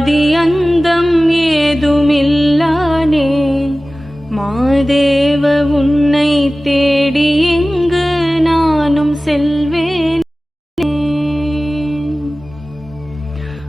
ஆதி அந்தம் ஏதுமில்லானே. மாதேவ உன்னை தேடி எங்கு நானும் செல்வேன்.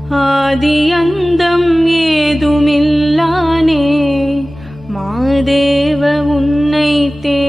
ஆதி அந்தம் ஏதுமில்லானே. மாதேவ உன்னை தேடி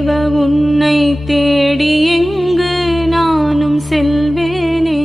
தேவ உன்னை தேடி எங்கு நானும் செல்வேனே.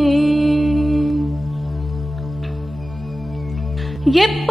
எப்போதும்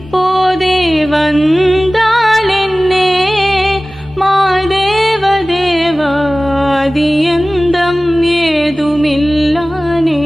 இப்போதே வந்தால் என்னே மாதேவ தேவாதி எந்தம் ஏதுமில்லானே.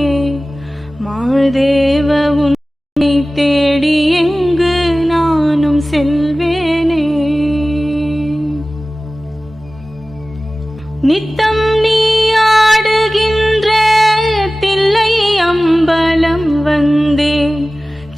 மாதேவ உன்னை தேடி எங்கு நானும் செல்வேனே. நித்தம் நீ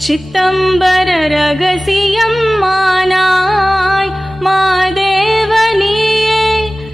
சித்தம்பர ரகசியம் மானாய் மாதேவ நீயே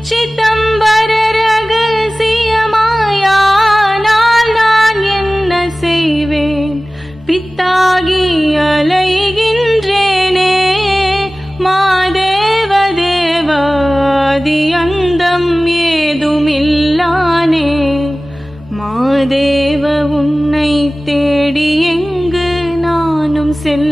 சித்தம்பர ரகசியமாயானால் நான் என்ன செய்வேன்? பித்த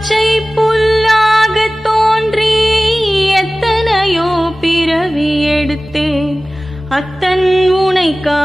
பச்சை புல்லாக தோன்றி எத்தனையோ பிறவி எடுத்தேன். அத்தன் உனைக்கா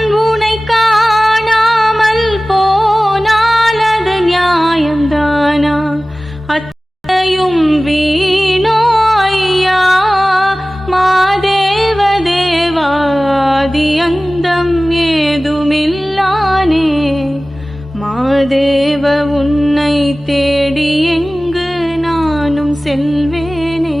தேவ உன்னை தேடி எங்கு நானும் செல்வேனே.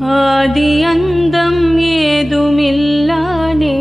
ஆதி அந்தம் ஏதுமில்லானே.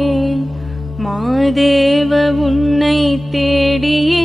மாதேவ உன்னை தேடியே